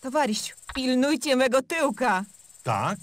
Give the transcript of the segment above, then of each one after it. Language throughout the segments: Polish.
Товарищ, pilnujcie mego tyłka. Tak?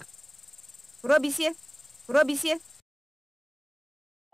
Robi się, robi się.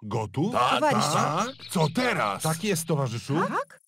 Gotów? Tak, Towarzysz. tak. Co teraz? Tak jest, towarzyszu. Tak?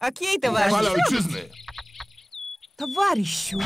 Окей, Uchwala товарищ. ojczyzny. Товарищу.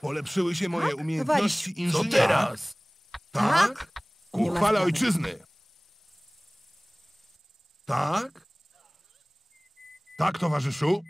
Polepszyły się moje Tak, umiejętności towarzysz. inżyniera. Co teraz? Tak? Ku Nie ma chwale sprawy. ojczyzny. Tak? Tak, towarzyszu?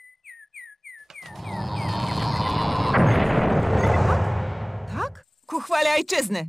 Tak? Ku chwale ojczyzny.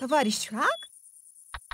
Товарищ, tak?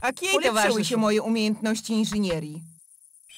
Окей, Ulepszyły Polepszyły się się moje umiejętności inżynierii.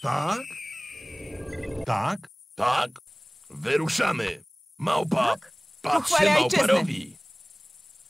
Tak? Tak? Tak. Wyruszamy. Małpa, Patrzcie Pochwalaj ojczyznę.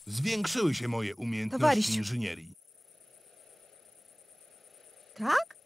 Zwiększyły się moje umiejętności inżynierii. Tak?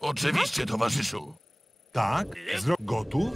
Oczywiście, towarzyszu. Tak? Gotów?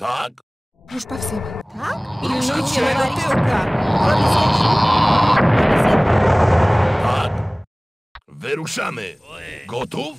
Tak? Już Pawsy. Tak? Ruszajcie! Pilnujcie mego tyłka! Tak? Wyruszamy. Gotów?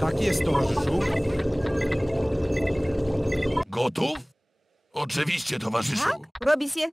Tak jest, towarzyszu. Gotów? Oczywiście, towarzyszu. Tak? Robi się.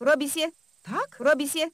Robi się. Tak? Robi się.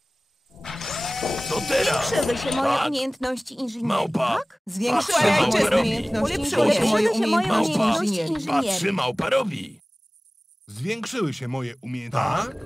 Co teraz? Zwiększyły tak. tak? się moje tak? umiejętności inżyniera. Małpa. Tak? Zwiększyły się umiejętności Ulepszyły moje umiejętności małpa. Patrzy, małpa robi. Zwiększyły się moje umiejętności. Tak?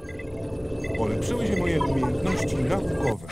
Polepszyły się moje umiejętności naukowe.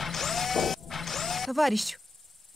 Towarzysz,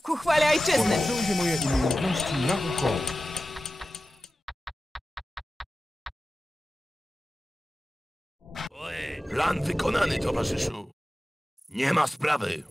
ku chwale ojczyzny. Polepszyły się moje umiejętności naukowe. Plan wykonany, towarzyszu. Nie ma sprawy.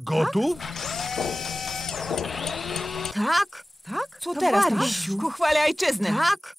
Gotów? Tak, tak. Co teraz, towarzysiu? Ojczyzny. Tak,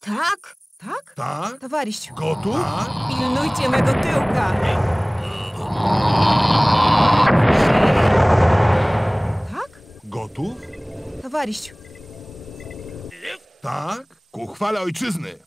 tak. Tak? Tak. Towarzysiu. Gotów? Tak. Pilnujcie mego tyłka. Tak? Gotów? Towarzysiu. Tak. Kuchwale ojczyzny.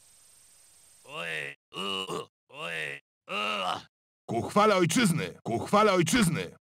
Ku chwale ojczyzny. Ku chwale ojczyzny.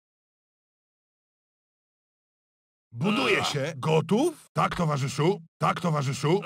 Buduje się. Gotów? Tak, towarzyszu. Tak, towarzyszu.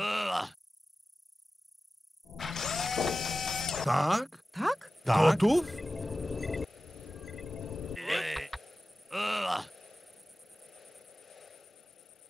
Tak? tak? Tak? Gotów?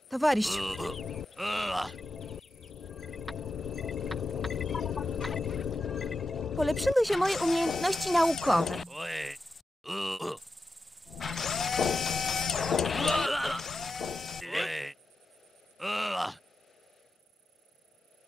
Товарищ, Polepszyły się moje umiejętności naukowe.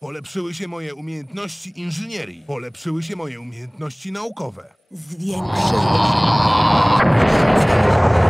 Polepszyły się moje umiejętności inżynierii. Polepszyły się moje umiejętności naukowe. Zwiększyły się.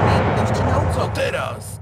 umiejętności naukowe. teraz?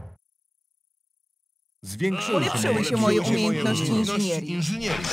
Zwiększyły się Polepszyły moje się moje Polepszyły umiejętności inżynierii.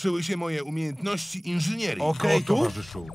polepszyły się moje umiejętności inżynierii. Okej, okay, towarzyszu.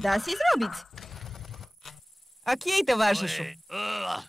Da się zrobić. Okej, okay, towarzyszu.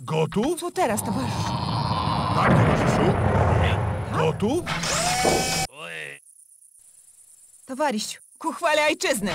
Gotów? Co teraz, towarzyszu? Tak, towarzyszu. Tak? Gotów? Towarzysz, ku chwale ojczyzny.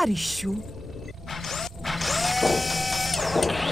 Marysiu.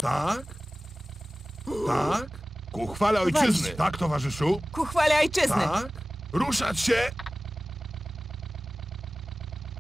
Tak? Tak? Ku chwale ojczyzny. Tak, towarzyszu? Ku chwale ojczyzny. Tak? Ruszać się!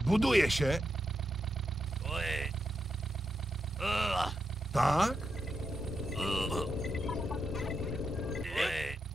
Buduje się. Tak?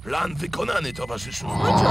Plan wykonany, towarzyszu. Tak?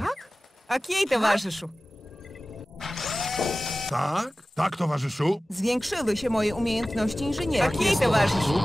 tak? A kiej towarzyszu? Tak? Tak, towarzyszu? Zwiększyły się moje umiejętności inżyniera. Tak jej, jest, towarzyszu.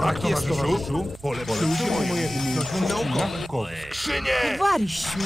Tak, jest, towarzyszu? towarzyszu. Polepszyły się moje umiejętności naukowe. Skrzynie! Towarysiu.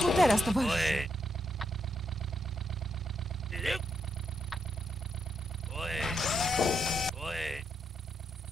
Co teraz, towarzyszu?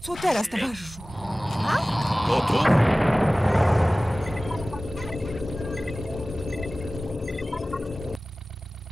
Co teraz, towarzyszu? Gotów?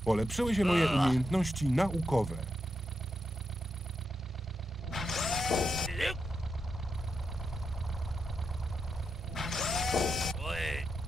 Polepszyły się moje umiejętności naukowe.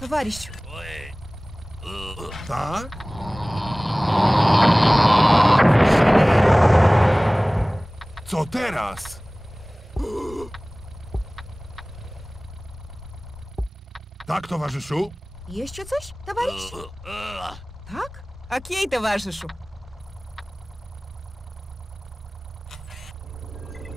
Towarysiu. Tak? Co teraz? Tak, towarzyszu? Jeszcze coś, towarzysz? Tak? Jej, towarzyszu.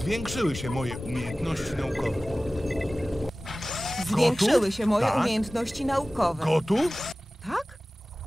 Zwiększyły się moje umiejętności naukowe. Zwiększyły się moje Tak. umiejętności naukowe. Gotów? Tak?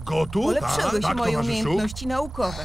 Gotów? Polepszyły tak, się tak, moje towarzyszu? umiejętności naukowe.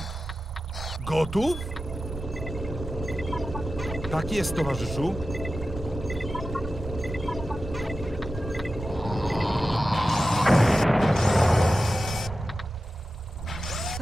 Gotów? Tak jest, towarzyszu.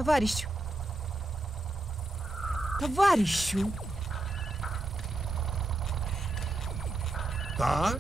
Towarysiu. Towarysiu. Tak?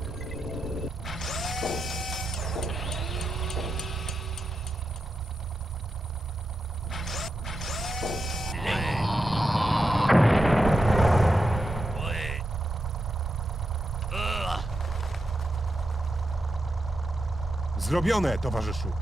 Zrobione, towarzyszu.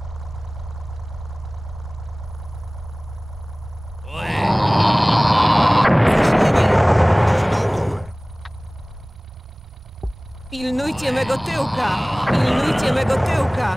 Pilnujcie mego tyłka. Pilnujcie mego tyłka.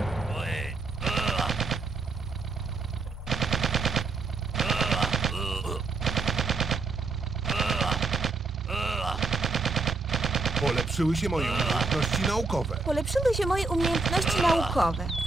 Polepszyły się moje umiejętności naukowe. Polepszyły się moje umiejętności naukowe.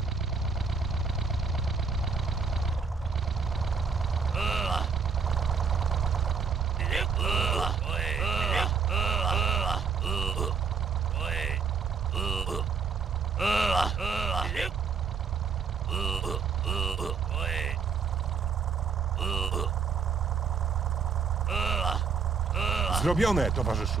Zrobione, towarzyszu.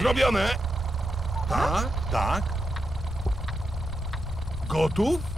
Zrobione? Tak? Tak? Gotów?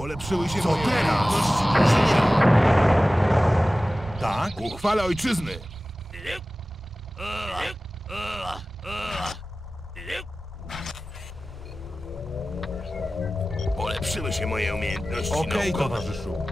Polepszyły się moje teraz? umiejętności inżyniera. Tak? Ku chwale ojczyzny. Polepszyły się moje umiejętności Okej, naukowe. towarzyszu.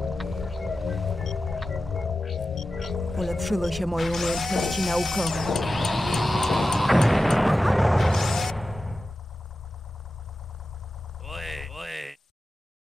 Polepszyły się moje umiejętności naukowe.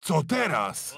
Co teraz?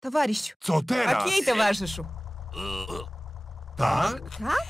Towarysiu. Co teraz? Jej, towarzyszu. Tak? Tak?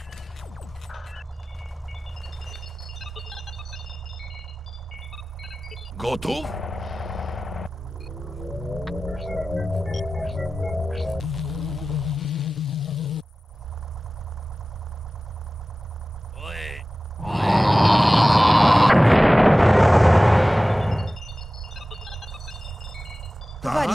Gotów?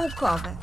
Umiejętności naukowe.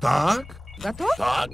Tak? Gotów? Tak.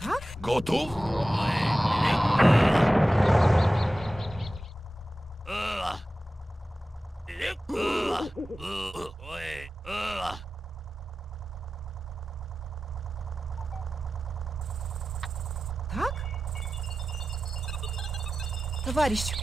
Tak? Gotów? Товарищ,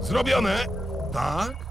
Zrobione. Tak.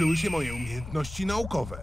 Polepszyły się moje umiejętności naukowe.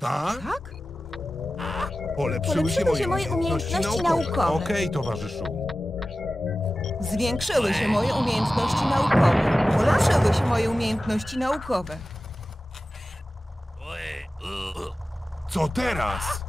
Tak? tak? Polepszyły się moje umiejętności naukowe. Okej, towarzyszu. Zwiększyły się moje umiejętności naukowe. Polepszyły się moje umiejętności naukowe. Co teraz?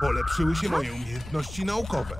Polepszyły się moje umiejętności naukowe.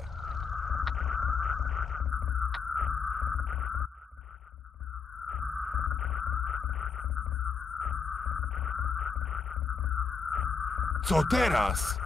Co teraz?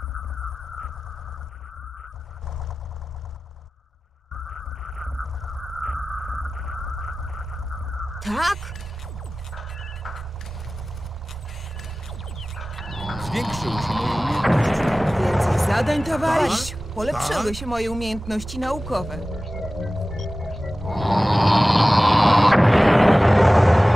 Tak? Polepszyły Tak. się moje umiejętności naukowe.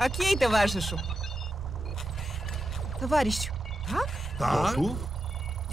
Окей, товаришу. Товарищ, tak? Tak? Gotów?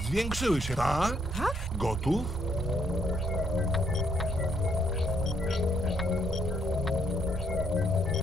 Zwiększyły się. Tak? Tak? Gotów?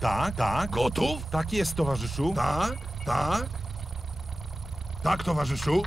Tak, tak. Gotów? Tak jest, towarzyszu. Tak? Tak? Tak, towarzyszu?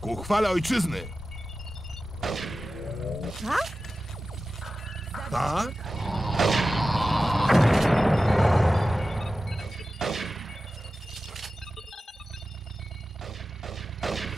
Ku chwale ojczyzny. Tak? Tak?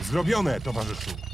Zrobione, towarzyszu.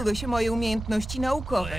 Polepszyły się moje umiejętności naukowe.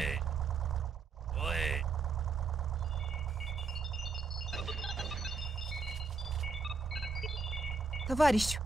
Товарищ,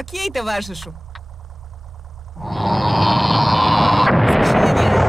окей, товарищу. Сочинение.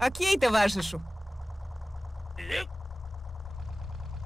Окей, товарищу.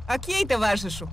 Окей, товарищу.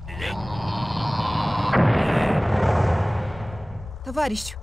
Товарищ,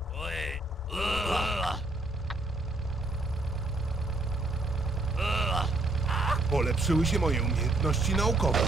Polepszyły się moje umiejętności naukowe.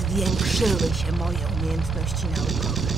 zwiększyły się moje umiejętności naukowe.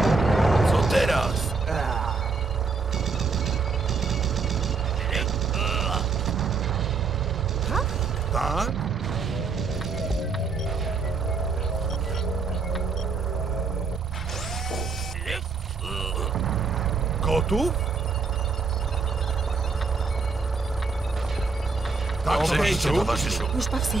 Oczywiście, Gotów? towarzyszu. Już pasję.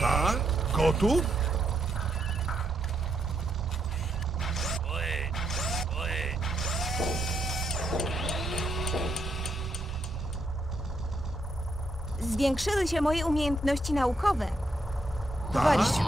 Tak? Gotów? Zwiększyły się moje umiejętności naukowe. Tak? Towarzyszu,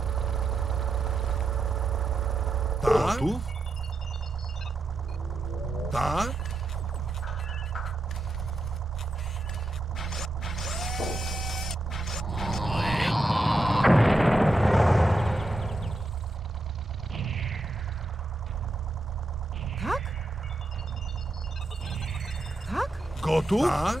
Gotów? Tak.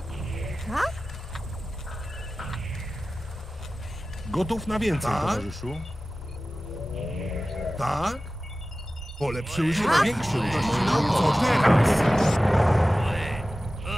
Tak? Gotów na więcej, Tak. towarzyszu? Tak. Polepszyły się Tak. moje umiejętności naukowe. Co teraz?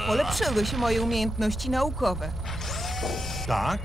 Polepszyły się moje umiejętności naukowe. Tak. Tak?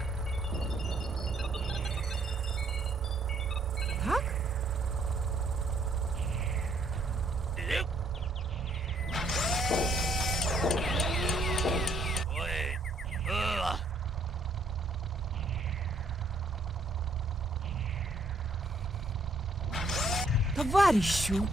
Towarysiu,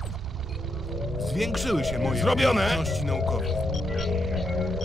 Zwiększyły się moje Zrobione. umiejętności naukowe.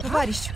towarysiu.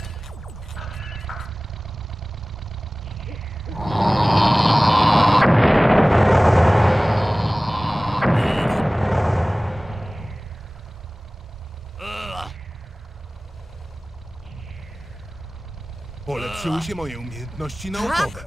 Polepszyły się moje umiejętności naukowe.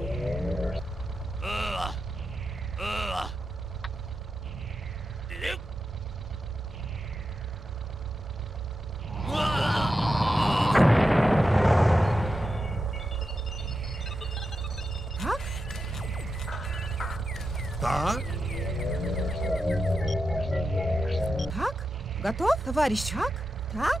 Towarysiu, tak? Tak?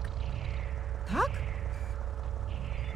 Tak?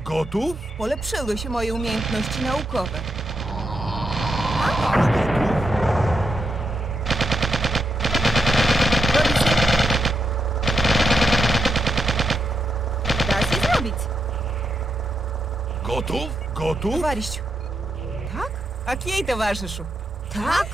Gotów? Polepszyły się moje umiejętności naukowe. Tak. Gotów? Gotów? Gotów? Towarysiu. Tak? Tak jej, towarzyszu. Tak?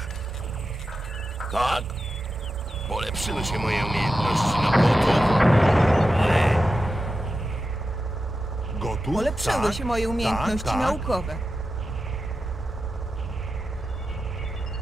Tak. Polepszyły się moje umiejętności naukowe. Gotów? Polepszyły tak. się moje umiejętności tak. naukowe.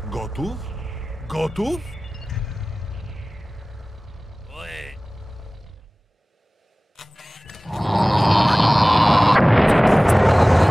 Gotów? Gotów?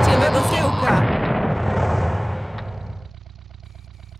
Idziemy do tyłka.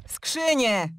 Skrzynie.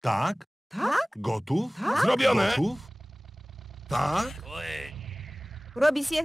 Tak. Tak? Gotów? Tak? Zrobione. Gotów? Tak. Robi się.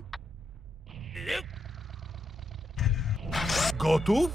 Gotów?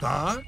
Tak.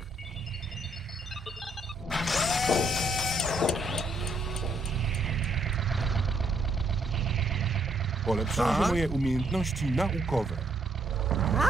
Polepszyły się Tak. moje umiejętności naukowe.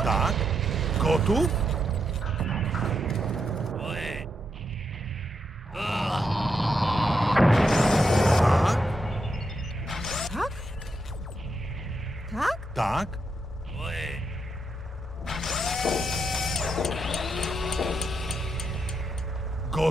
Tak. Gotów?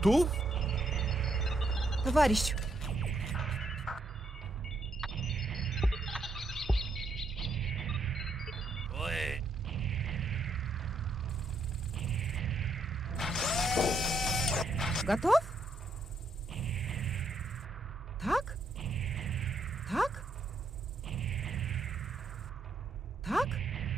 Gotów? Towarysiu.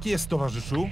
Tak jest, towarzyszu.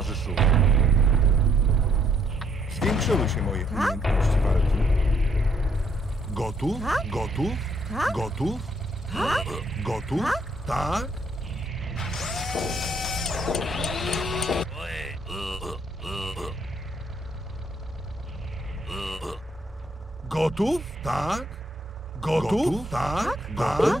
Gotów? Tak. Gotów? Tak.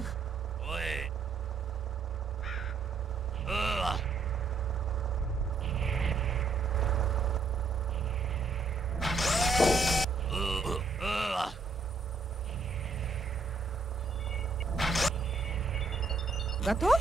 Gotów?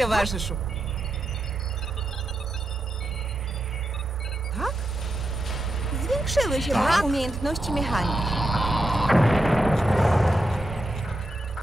Tak? Tak jej, towarzyszu. Tak? Zwiększyły się Tak? moje umiejętności mechaniki.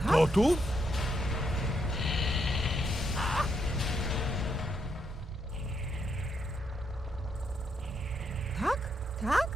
Gotów? Tak? Tak?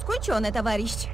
Skończone, towarzysz.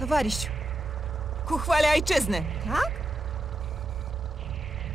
Towarzysz. Chwale ojczyzny. Tak?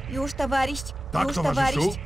Już, towarzysz. Tak, Już, towarzyszu? towarzysz.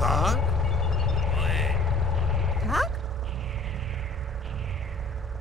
Tak? Tak?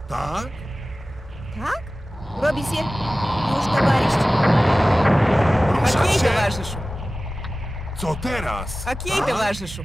Tak? Tak? Robi się. Już, towarzysz. Tak Ruszać jej, się! towarzyszu. Co teraz? Tak jej, towarzyszu.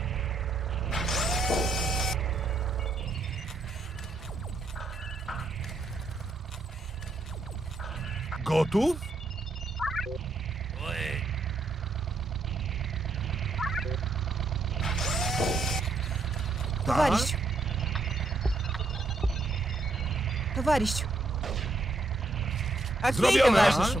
Tak jej, Zrobione. towarzyszu.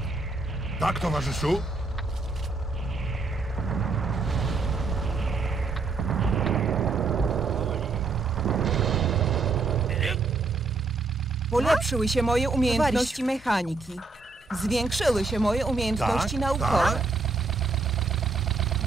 Tak, towarzyszu? Polepszyły się moje umiejętności mechaniki. Zwiększyły się moje umiejętności Tak, naukowe. tak.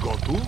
Gotów?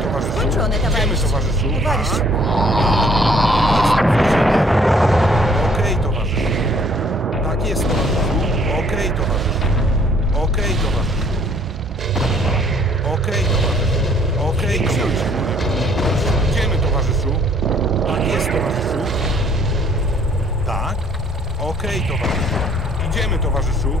Idziemy, towarzyszu.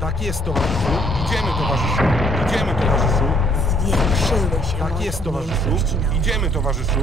Tak jest, towarzyszu. Idziemy, towarzyszu. Idziemy, towarzyszu. Zwiększyły się Tak jest, towarzyszu. Idziemy, towarzyszu.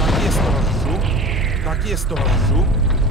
Tak jest, towarzyszu. Tak jest, towarzyszu.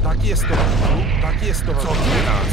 Tak jest, towarzyszu. Tak jest, Co towarzyszu. teraz?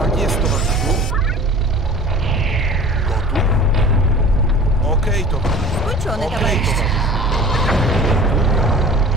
Tak jest, towarzyszu. Gotów? Okej, towarzyszu. Skończone, Okej, towarzysz. towarzyszu.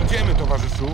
Idziemy, towarzyszu.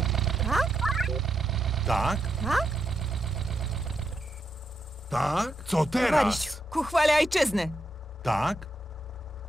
Tak? Tak? Tak? Tak? Co teraz? Ku chwale ojczyzny. Tak?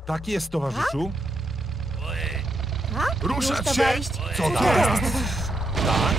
Tak jest, towarzyszu. Tak? Ruszać Już, się! towarzysz. Co Tak. teraz? Tak?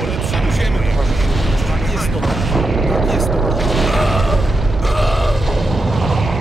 Polepszymy ziemię, towarzyszu. Tak jest, towarzyszu. Tak jest, towarzyszu.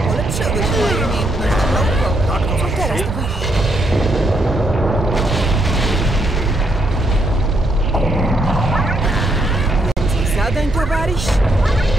Polepszyły się Więcej zadań, towarzysz?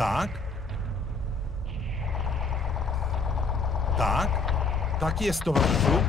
Tak? Tak? Tak? Jest, towarzyszu.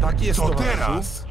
Tak jest, Co towarzyszu. teraz?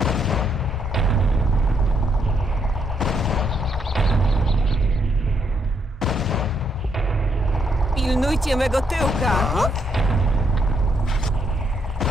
Pilnujcie mego tyłka.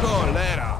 Cholera!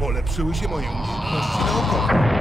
Polepszyły się moje umiejętności naukowe.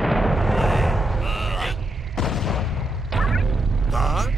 Tak?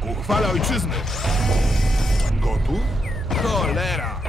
Ku chwale ojczyzny. Gotów? Cholera!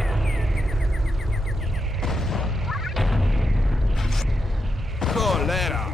Cholera!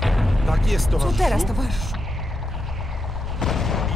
Tak jest, Co towarzyszu. teraz, towarzyszu?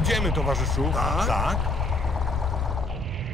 Idziemy, towarzyszu. Tak? Tak?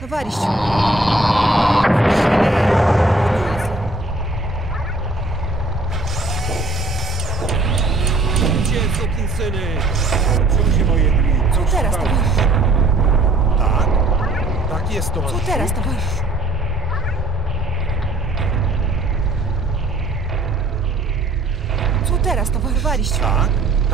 Towarzyszu.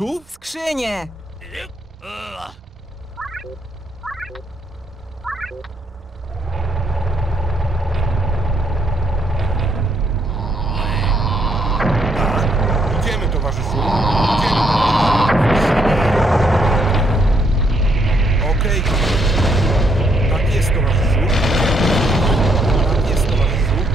Gotów? Skrzynie!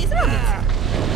Da się zrobić.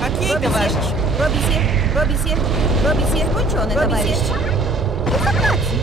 Takiej, Robi się. towarzyszu. Robi się. Robi się. Robi się. Skończone, towarzysz. Do pracy.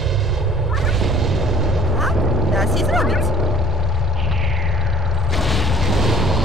Tak? Da się zrobić.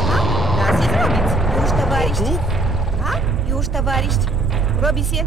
Tak? Da się zrobić. Już towarzysz. Gotów? Tak? Już towarzysz. Robi się.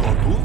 Gotów?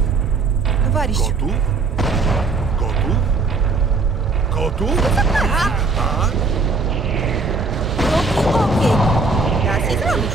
Się zrobić.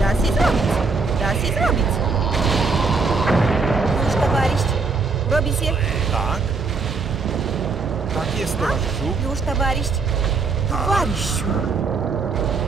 Da się zrobić. Da się zrobić. Już towarzysz. Robi się. Tak? Tak jest, towarzyszu. Już towarzysz. Towarzyszu.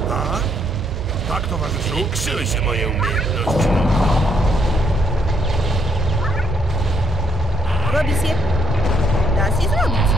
Tak? Tak, towarzyszu? Krzyły się moje umiejętności. Robi się. Da się zrobić.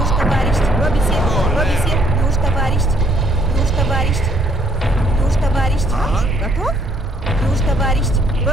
Już towarzysz. Robi się. Robi się. Już towarzysz. Już towarzysz.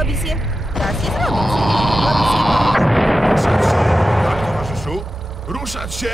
Towarzysz. Robi się. Da się zrobić. Ruszać się! Tak, towarzyszu? Ruszać się!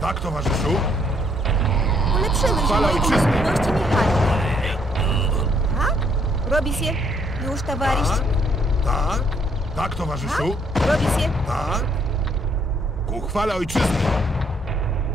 Tak, towarzyszu? Ulepszyły się ojczyzny. umiejętności mechaniki. Tak? Robi się. Już towarzysz. Tak? Tak? Tak, towarzyszu? Robi się. Tak? Ku chwale ojczyzny!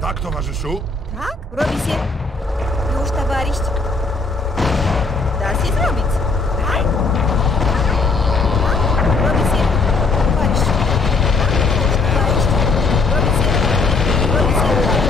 Tak, towarzyszu? Tak? Robi się. Już towarzysz. Da się zrobić. Tak? Tak? Robi się. Towarzysz. Już towarzysz. Robi się. Robi się.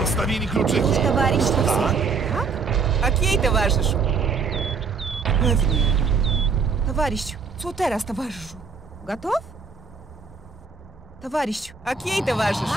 Zostawili kluczyki. Już, товарищ. Tak? Окей, towarzyszu. Pewnie. Towarzyszu, co teraz, towarzyszu? Готов? Towarzyszu. Okej, towarzyszu.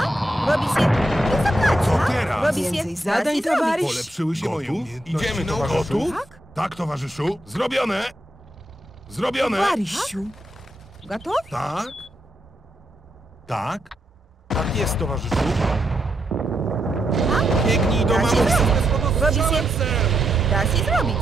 Robi się. Nie zapłaci. Co teraz? Robi się. Więcej Raz zadań, i zrobi. towarzysz. Polepszyły się moje Gotów? umiejętności Idziemy, naukowe. towarzyszu. Gotów? Tak? Tak, towarzyszu. Zrobione! Zrobione! Towarzyszu. Готов? Tak? Tak? Tak jest, towarzyszu. Biegnij do Raz i mamy. zrobi. Robi się. Raz i zrobić.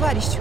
Towarzyszu.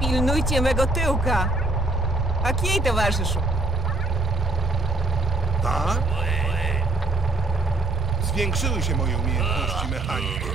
Pilnujcie mego tyłka. Okej, towarzyszu. Tak? Zwiększyły się moje umiejętności mechaniki.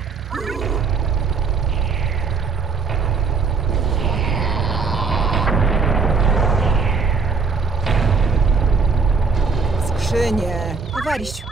Skrzynie. Towarzyszu.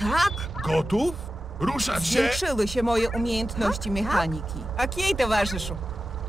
Tak? Gotów? Ruszać się! Zwiększyły się moje umiejętności mechaniki. Okej, towarzyszu.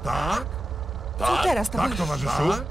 Tak? Co teraz, Tak, towarzyszu? towarzyszu? Tak?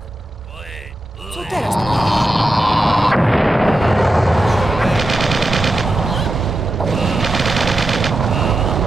Co teraz, towarzyszu?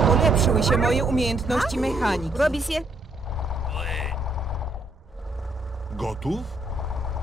Polepszyły się moje umiejętności mechaniki. Robi się. Gotów?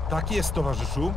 Tak jest, towarzyszu.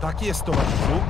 Tak jest, towarzyszu.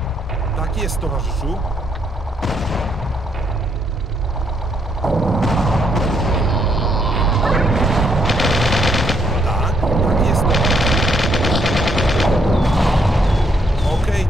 Tak jest, towarzyszu. Tak, tak jest,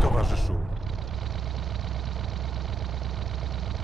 towarzyszu.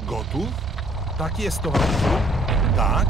Gotów? Tak jest, towarzyszu. Tak.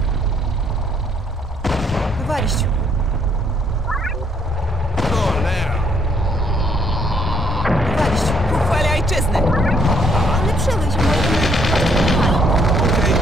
Okej.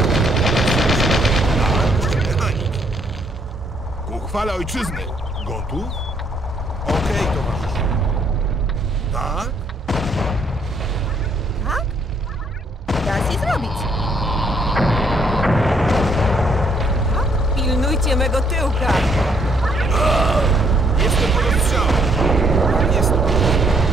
Mechanik. Ku chwale ojczyzny. Gotów? Okej, towarzyszu. Tak?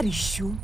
Towarzyszu.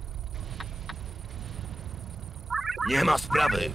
Nie ma sprawy.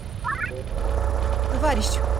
Towarzyszu.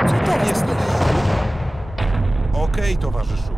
Co Tak teraz, jest, towarzyszu? towarzyszu. Okej, towarzyszu.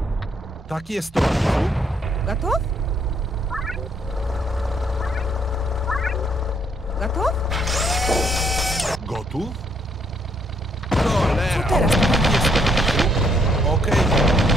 Tak jest, towarzyszu. Готов? Готов? Gotów? Co Cholera! teraz, towarzyszu? Tak jest, towarzyszu. Okej, towarzyszu.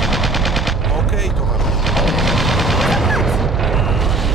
Okej, towarzyszu.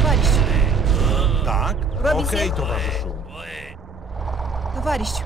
Towarzyszu. Tak, Robi okej, się. towarzyszu. Towarzyszu.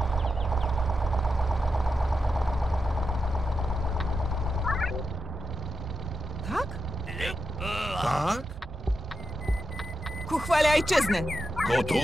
ojczyzny. Gotów?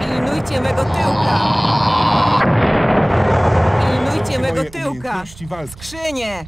Pilnujcie mego tyłka. Pilnujcie mego Moje tyłka. umiejętności walki. Skrzynie.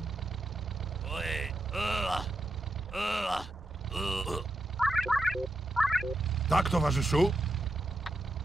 Tak, towarzyszu?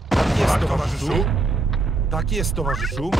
Tak jest, Tak, towarzyszu. towarzyszu? Tak jest, towarzyszu.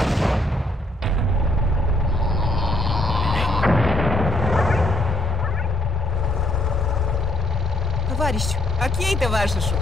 Товарищ, хоккей-то ваши шутки.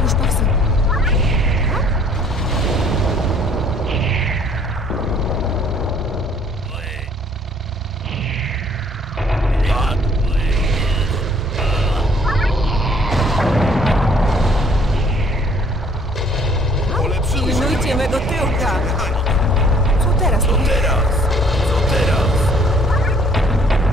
Ну что, все,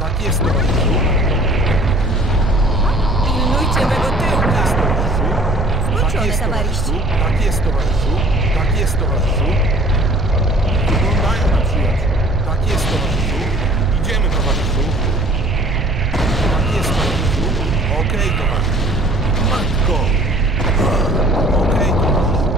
Tak jest. Pilnujcie mego tyłka. Tak Zboczone, jest, towarzysz. towarzyszu. Tak jest, towarzyszu. Tak jest, towarzyszu. Wyglądają na przyjaciół. Tak jest, towarzyszu. Idziemy, towarzyszu. Tak jest, towarzyszu. Okej, towarzyszu. Matko! Okej, towarzyszu.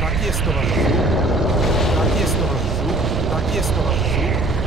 Tak jest, towarzyszu. Tak jest, towarzyszu. Tak jest, towarzyszu.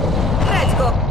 Let's go.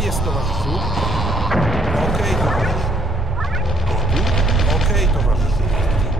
Tak jest, towarzyszu. Okej, okay, towarzyszu. Okej, okay, towarzyszu.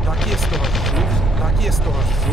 Tak jest, towarzyszu. Tak jest, towarzyszu.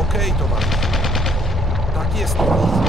Okej, okay, towarzyszu. Tak jest, towarzyszu.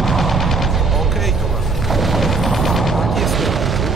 Okej, okay, towarzyszu. Tak jest, towarzyszu.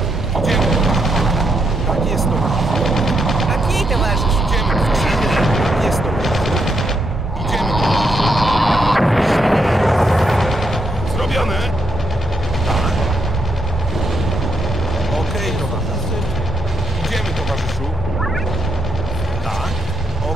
Idziemy, towarzyszu. Tak jest, towarzyszu. Okej, okay, towarzyszu. Idziemy, towarzyszu. Tak jest, towarzyszu.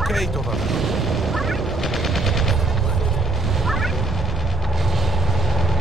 Okej, towarzyszu.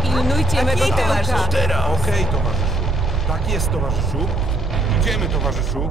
Pilnujcie mego tyłka. Teraz? Okej, towarzyszu. Tak jest, towarzyszu. Idziemy, towarzyszu.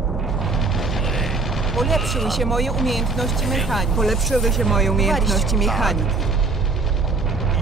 Polepszyły się moje umiejętności mechaniki. Polepszyły się moje umiejętności mechaniki.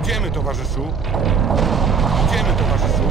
Idziemy, towarzyszu. Idziemy, towarzyszu.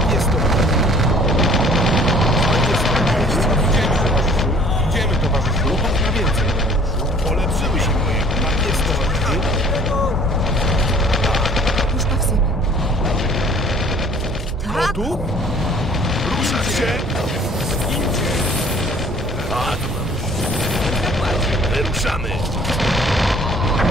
Tak jest, towarzyszu.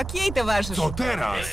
A kiej, towarzyszu? Co teraz?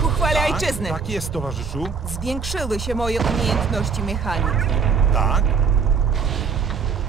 Ku chwale ojczyzny. Tak, tak jest, towarzyszu. Zwiększyły się moje umiejętności mechanik. Tak?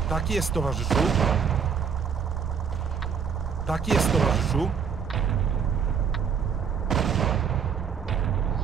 Tak jest, towarzyszu. Tak jest, towarzyszu.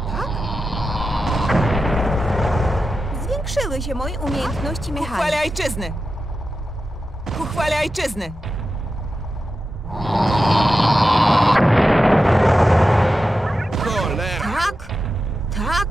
Tak? Zwiększyły się moje umiejętności mechanik. chwale ojczyzny. Ku chwale ojczyzny! Cholera! Tak, tak,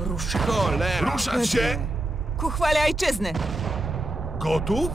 ruszać. Cholera! Ruszać się! Ku chwale ojczyzny! Gotów?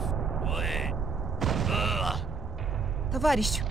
Towarzyś,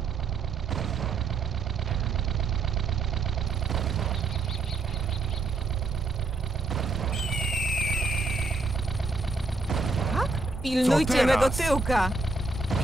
pilnujcie teraz? mego tyłka.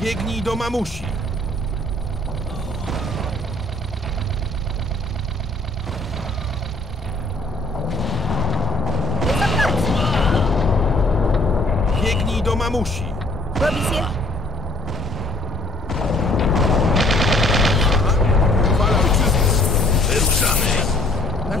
Biegnij do mamusi. Biegnij do mamusi. Robi się. Wyruszamy!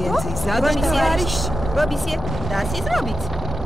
Więcej zadań, Robi się. towarzysz. Robi się. Da się zrobić.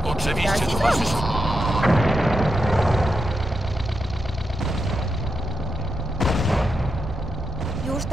Da Oczywiście, się zrobić. towarzyszu! Już,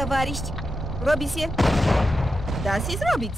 товарищ. Robi się. Da się zrobić.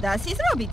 Da się zrobić.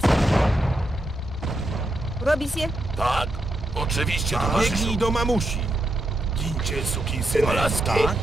Robi się. Tak, oczywiście, Tak? towarzyszu! Biegnij do mamusi. Gincie, sukinsyny! Olaski! Tak?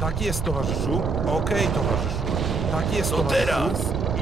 Tak jest, towarzyszu. Okej, towarzyszu. Tak jest, Co towarzyszu. teraz?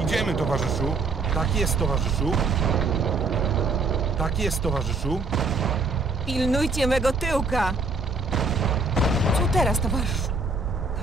Idziemy, towarzyszu. Tak jest, towarzyszu. Tak jest, towarzyszu. Pilnujcie mego tyłka. Co teraz, towarzyszu?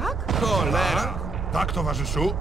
Tak? Cholera! Tak, towarzyszu?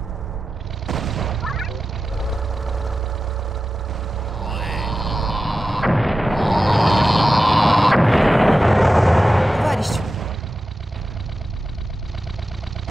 Towarzysz,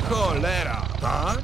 Cholera! Tak?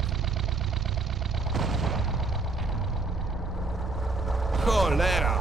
Cholera!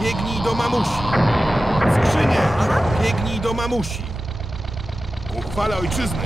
Biegnij do mamusi. Skrzynie! Mamusi. Ku chwale ojczyzny!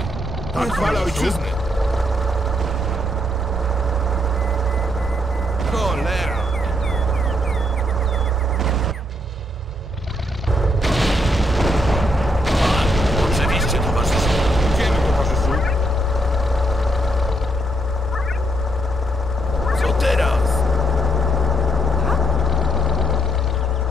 Tak, chwale ojczyzny! Cholera!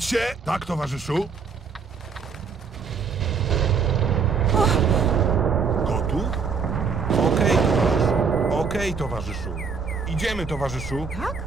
Ruszać się! Tak, towarzyszu! Gotów? Okej, towarzyszu. Okej, towarzyszu. Idziemy, towarzyszu. Tak?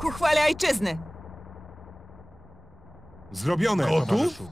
Ku chwale ojczyzny. Zrobione, Gotów? towarzyszu.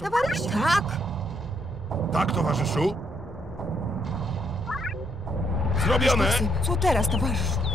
Tak. Tak, towarzyszu? Zrobione! Co teraz, towarzyszu?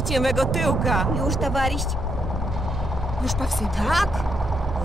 Pilnujcie mego tyłka. Już, towaryś. Już pawsy. Tak?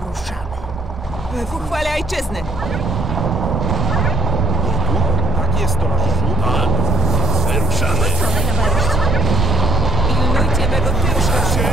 Ruszamy. W uchwale ojczyzny. Tak jest, towarzyszu. Tak. Wyruszamy. Pilnujcie mego tyłka. Się.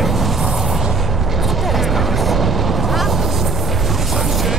Co teraz towarzyszu? Tak? Ruszam się.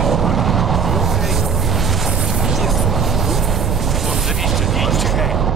Okej. Jest, towarzyszu. Oczywiście nie.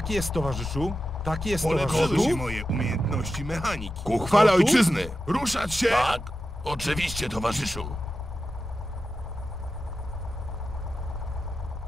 Tak jest, towarzyszu. Tak jest, Polepszyły towarzyszu. się moje umiejętności mechaniki. Ku chwale ojczyzny. Ruszać się. Tak. Oczywiście, towarzyszu.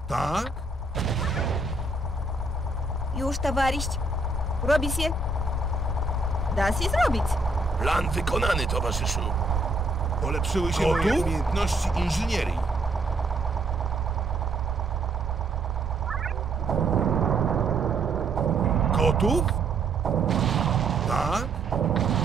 Tak? Już, towaryś. Robi się. Da się zrobić. Plan wykonany, towarzyszu. Polepszyły się moje umiejętności inżynierii. Gotów? Tak?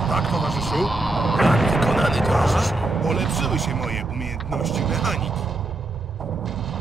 Tak, towarzyszu? Plan wykonany, towarzyszu. Polepszyły się moje umiejętności mechaniki.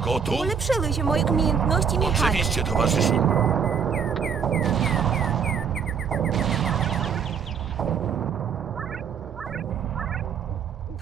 Gotów? Ulepszyły się moje umiejętności mechaniki. Oczywiście, towarzyszu.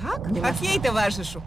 Tak? Tak jej, towarzyszu.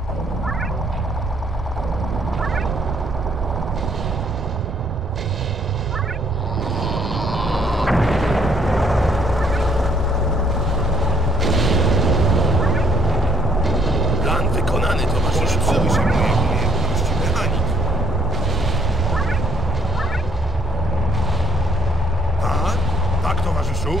Towarzyszu?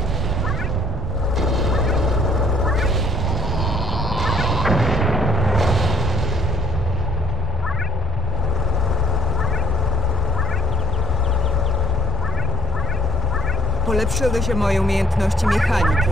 Polepszyły się moje umiejętności mechaniki.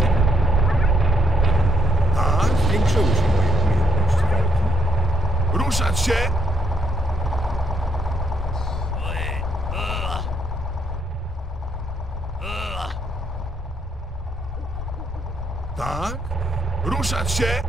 Tak? Zwiększyły się moje umiejętności walki. Ruszać się! Tak? Ruszać się!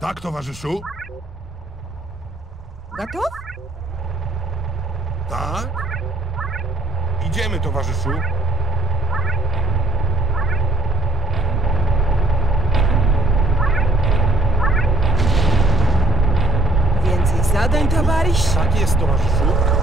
Tak, towarzyszu? Gotów? Tak? Idziemy, towarzyszu. Więcej zadań, towaryś? Tak jest, towarzyszu.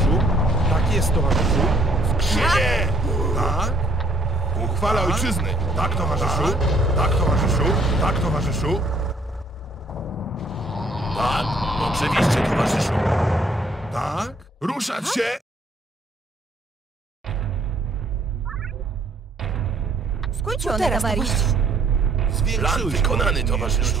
Teraz, towaryś. Plan Zwiększyły się wykonany, moje towarzyszu.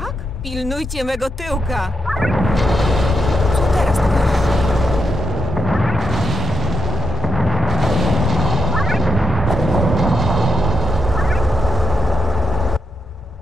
Tak? Pilnujcie mego tyłka. Co teraz, towarzyszu?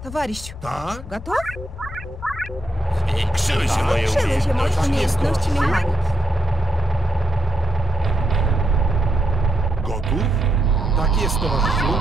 Towaryściu, Tak? gotów? Zwiększyły się moje Polepszyły się moje umiejętności. umiejętności mechaniki. Gotów? Tak jest, towarzyszu.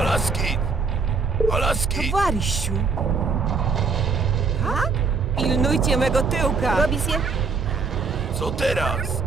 Olaski! Olaski! Towaryściu. Tak? Pilnujcie mego tyłka. Robi się. Co teraz?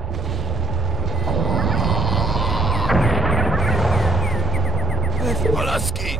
Olaski!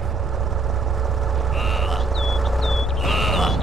Tak?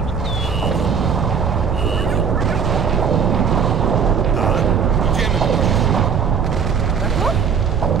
Idziemy, towarzyszu. Gotów?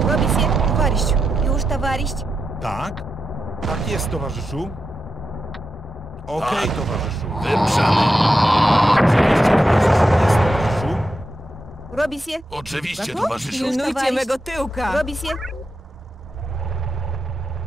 Robi się. Towaryściu. Towaryś. Tak? Tak jest, towarzyszu. Okej, Tak. towarzyszu. Wyprzamy! Oczywiście, towarzyszu. Jest, towarzyszu. Robi się. Oczywiście, towarzyszu. Pilnujcie mego tyłka. Robi się.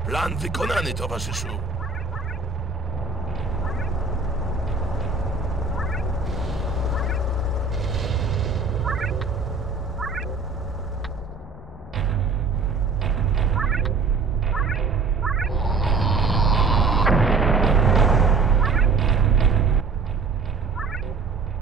Plan wykonany, towarzyszu.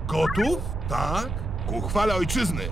Gotów? Tak? Ku chwale ojczyzny.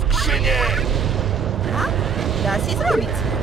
Skrzynie! Tak? Da się zrobić.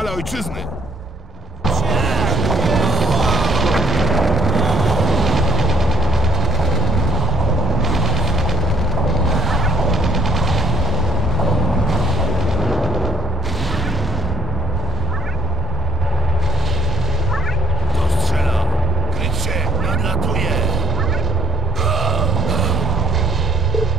Ku chwale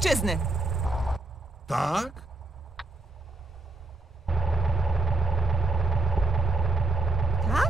ojczyzny! Tak?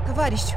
Towaryściu,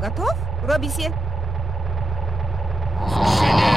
Gotów? Robi się. Skrzynie!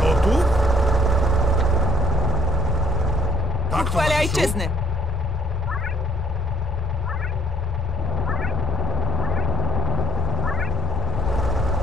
Gotów? ku Tak, mężczyzny.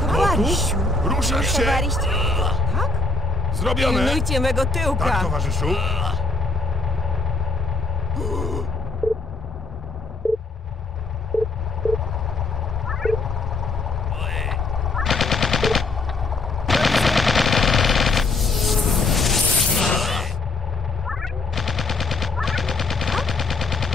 Towarzysiu. Ruszaj się! Towaryś... Tak? Zrobione! Pilnujcie mego tyłka! Tak.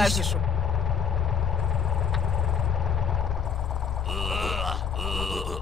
улажешь. Ugh.